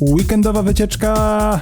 Weekendowa wycieczka!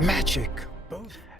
Magic.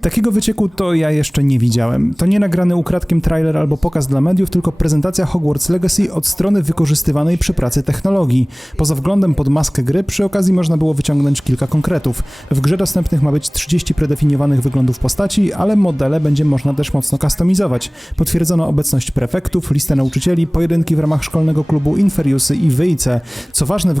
Takiego wycieku to ja jeszcze nie widziałem. To nie nagrany ukradkiem trailer albo pokaz dla mediów, tylko prezentacja Hogwarts Legacy od strony wykorzystywanej przy pracy technologii. Poza wglądem pod maskę gry, przy okazji można było wyciągnąć kilka konkretów. W grze dostępnych ma być 30 predefiniowanych wyglądów postaci, ale modele będzie można też mocno kustomizować. Potwierdzono obecność prefektów, listę nauczycieli, pojedynki w ramach szkolnego klubu Inferiusy i Wyjce. Co ważne, w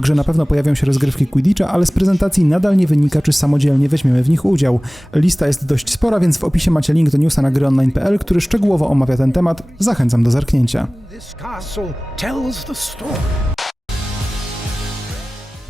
grze na pewno pojawią się rozgrywki Quidditcha, ale z prezentacji nadal nie wynika, czy samodzielnie weźmiemy w nich udział. Lista jest dość spora, więc w opisie macie link do newsa na gryonline.pl, który szczegółowo omawia ten temat. Zachęcam do zerknięcia.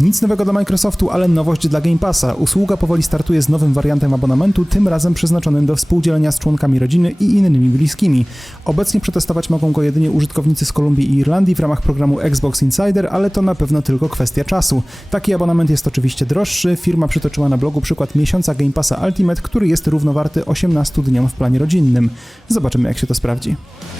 Nic nowego dla Microsoftu, ale nowość dla Game Passa. Usługa powoli startuje z nowym wariantem abonamentu, tym razem przeznaczonym do współdzielenia z członkami rodziny i innymi bliskimi. Obecnie przetestować mogą go jedynie użytkownicy z Kolumbii i Irlandii w ramach programu Xbox Insider, ale to na pewno tylko kwestia czasu. Taki abonament jest oczywiście droższy. Firma przytoczyła na blogu przykład miesiąca Game Passa Ultimate, który jest równowarty 18 dniom w planie rodzinnym. Zobaczymy jak się to sprawdzi.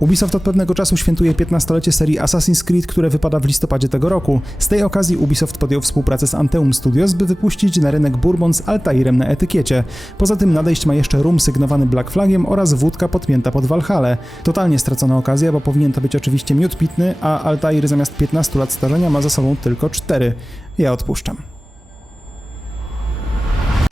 Ubisoft od pewnego czasu świętuje 15-lecie serii Assassin's Creed, które wypada w listopadzie tego roku. Z tej okazji Ubisoft podjął współpracę z Anteum Studios, by wypuścić na rynek bourbon z Altairem na etykiecie. Poza tym nadejść ma jeszcze rum sygnowany Black Flagiem oraz wódka podpięta pod Valhalla. Totalnie stracona okazja, bo powinien to być oczywiście miód pitny, a Altair zamiast 15 lat starzenia ma za sobą tylko 4. Ja odpuszczam.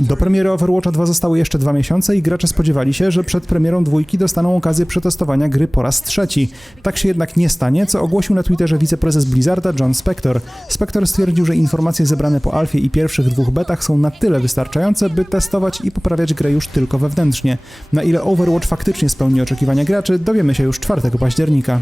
Do premiery Overwatcha 2 zostały jeszcze dwa miesiące i gracze spodziewali się, że przed premierą dwójki dostaną okazję przetestowania gry po raz trzeci. Tak się jednak nie stanie, co ogłosił na Twitterze wiceprezes Blizzarda John Spector. Spector stwierdził, że informacje zebrane po alfie i pierwszych dwóch betach są na tyle wystarczające, by testować i poprawiać grę już tylko wewnętrznie. Na ile Overwatch faktycznie spełni oczekiwania graczy, dowiemy się już 4 października.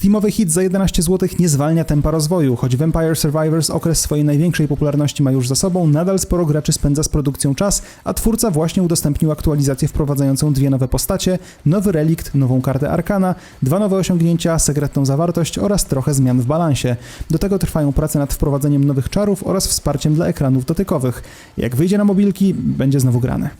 Steamowy hit za 11 zł nie zwalnia tempa rozwoju. Choć Vampire Survivors okres swojej największej popularności ma już za sobą, nadal sporo graczy spędza z produkcją czas, a twórca właśnie udostępnił aktualizację wprowadzającą dwie nowe postacie, nowy relikt, nową kartę Arkana, dwa nowe osiągnięcia, sekretną zawartość oraz trochę zmian w balansie. Do tego trwają prace nad wprowadzeniem nowych czarów oraz wsparciem dla ekranów dotykowych. Jak wyjdzie na mobilki, będzie znowu grane.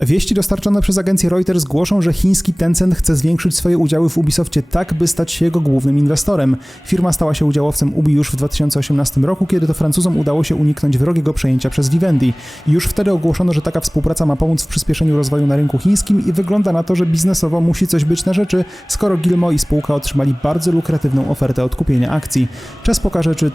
Wieści dostarczone przez agencję Reuters głoszą, że chiński Tencent chce zwiększyć swoje udziały w Ubisoftie tak, by stać się jego głównym inwestorem. Firma stała się udziałowcem Ubi już w 2018 roku, kiedy to Francuzom udało się uniknąć wrogiego przejęcia przez Vivendi. Już wtedy ogłoszono, że taka współpraca ma pomóc w przyspieszeniu rozwoju na rynku chińskim i wygląda na to, że biznesowo musi coś być na rzeczy, skoro Gilmo i spółka otrzymali bardzo lukratywną ofertę odkupienia akcji. Czas pokaże, czy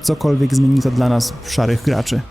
cokolwiek zmieni to dla nas, szarych graczy.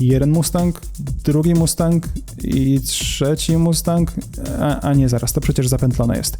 Jeden Mustang, drugi Mustang i trzeci Mustang. A, a, nie, zaraz, to przecież zapętlone jest.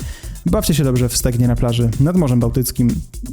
Bawcie się dobrze w Stegnie na plaży, nad Morzem Bałtyckim,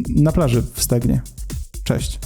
na plaży w Stegnie. Cześć.